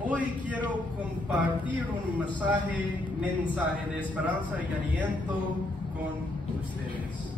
Hoy quiero compartir un mensaje, mensaje de esperanza y aliento con ustedes.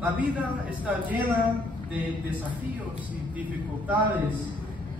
La vida está llena de desafíos y dificultades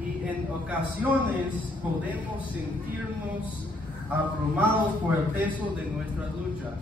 y en ocasiones podemos sentirnos abrumados por el peso de nuestras luchas.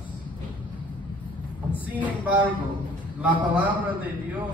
Sin embargo, la palabra de Dios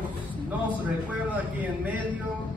nos recuerda que en medio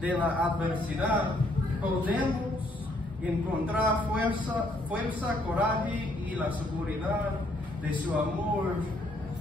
de la adversidad podemos encontrar fuerza, fuerza, coraje y la seguridad de su amor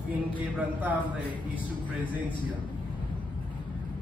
inquebrantable y su presencia.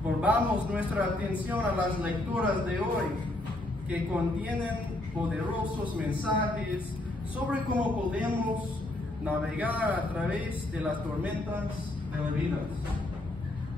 Volvamos nuestra atención a las lecturas de hoy que contienen poderosos mensajes sobre cómo podemos navegar a través de las tormentas de la vida.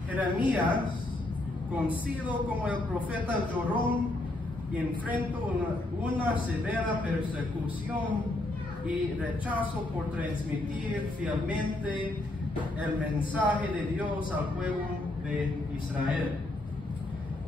Jeremías, conocido como el profeta llorón, enfrentó una, una severa persecución y rechazo por transmitir fielmente el mensaje de Dios al pueblo de Israel.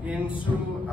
En su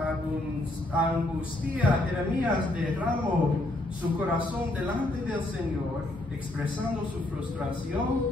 angustia, Jeremías derramó su corazón delante del Señor, expresando su frustración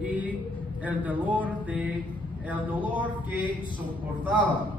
y el dolor, de, el dolor que soportaba.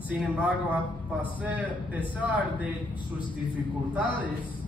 Sin embargo, a pesar de sus dificultades,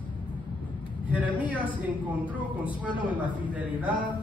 Jeremías encontró consuelo en la fidelidad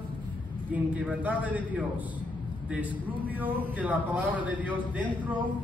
inquebrantable de Dios. Descubrió que la palabra de Dios dentro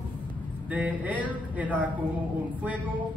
de él era como un fuego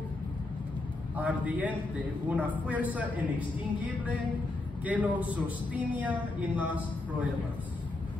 ardiente, una fuerza inextinguible que lo sostenía en las pruebas.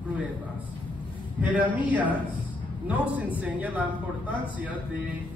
pruebas. Jeremías nos enseña la importancia de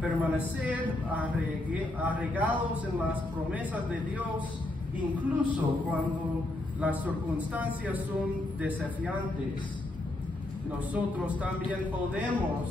permanecer arraigados en las promesas de Dios, incluso cuando las circunstancias son desafiantes. Nosotros también podemos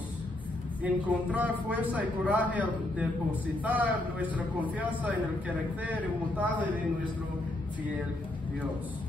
encontrar fuerza y coraje al depositar nuestra confianza en el carácter inmutable de nuestro fiel Dios.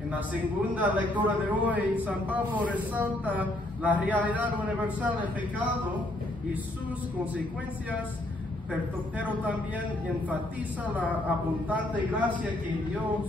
En la segunda lectura de hoy, San Pablo resalta la realidad universal del pecado y sus consecuencias, pero, también enfatiza la abundante gracia que Dios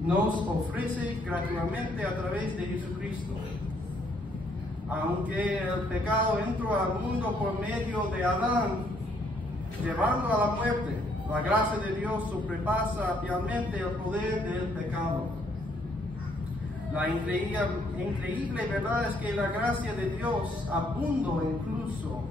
nos ofrece gratuitamente a través de Jesucristo. Aunque el pecado entró al mundo por medio de Adán, llevando a la muerte, la gracia de Dios sobrepasa ampliamente el poder del pecado. La increíble, verdad es que la gracia de Dios abundo incluso,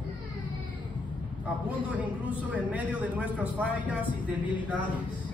abundo incluso en medio de nuestras fallas y debilidades.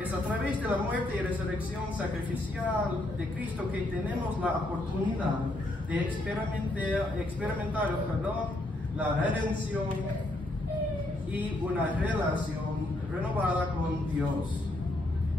Es a través de la muerte y resurrección sacrificial de Cristo que tenemos la oportunidad de experimentar, experimentar perdón, la redención y una relación renovada con Dios.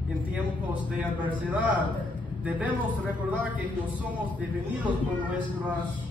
En tiempos de adversidad, debemos recordar que no somos definidos por nuestras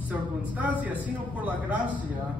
circunstancias, sino por la gracia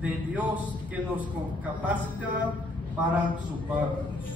de Dios que nos capacita para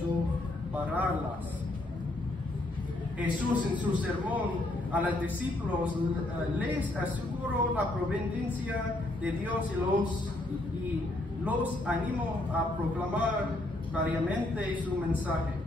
superarlas. Jesús en su sermón a los discípulos les aseguró la providencia de Dios y los, y los animó a proclamar variamente su mensaje.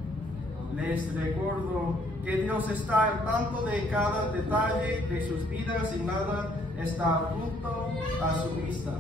Les recuerdo que Dios está al tanto de cada detalle de sus vidas y nada está oculto a su vista.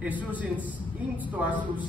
Jesús instó a sus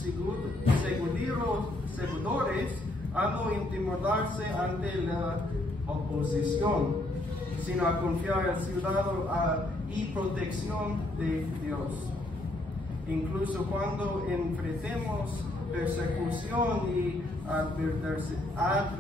seguidores a no intimidarse ante la oposición, sino a confiar en ciudadano y protección de Dios. Incluso cuando enfrentemos persecución y adversidad,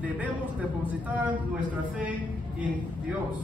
debemos depositar nuestra fe en Dios,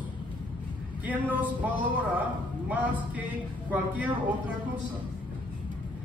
quien nos valora más que cualquier otra cosa.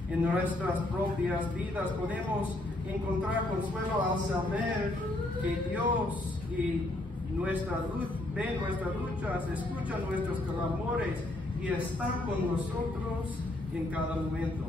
En nuestras propias vidas podemos encontrar consuelo al saber que Dios y nuestra ve nuestras luchas, escucha nuestros clamores y está con nosotros en cada momento.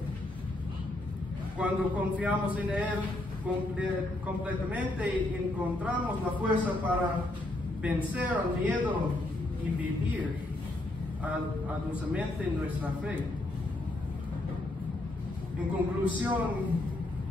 Cuando confiamos en Él completamente encontramos la fuerza para vencer al miedo y vivir arduamente nuestra fe. En conclusión,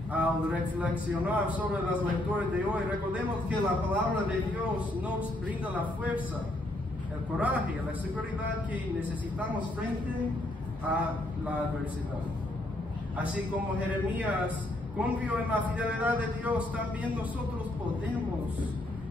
al reflexionar sobre las lecturas de hoy, recordemos que la palabra de Dios nos brinda la fuerza, el coraje, la seguridad que necesitamos frente a la adversidad. Así como Jeremías confió en la fidelidad de Dios, también nosotros podemos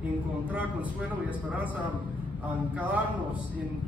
encontrar consuelo y esperanza al anclarnos en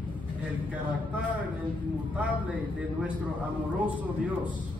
el carácter inmutable de nuestro amoroso Dios.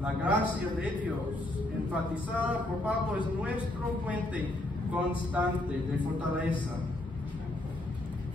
La gracia de Dios, enfatizada por Pablo, es nuestro puente constante de fortaleza,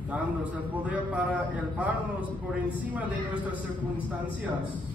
dándonos el poder para elevarnos por encima de nuestras circunstancias.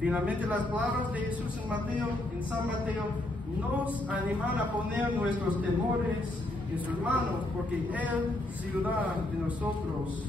Finalmente, las palabras de Jesús en Mateo, en San Mateo, nos animan a poner nuestros temores en sus manos, porque Él se de nosotros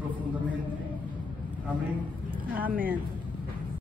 profundamente. Amén. Amén.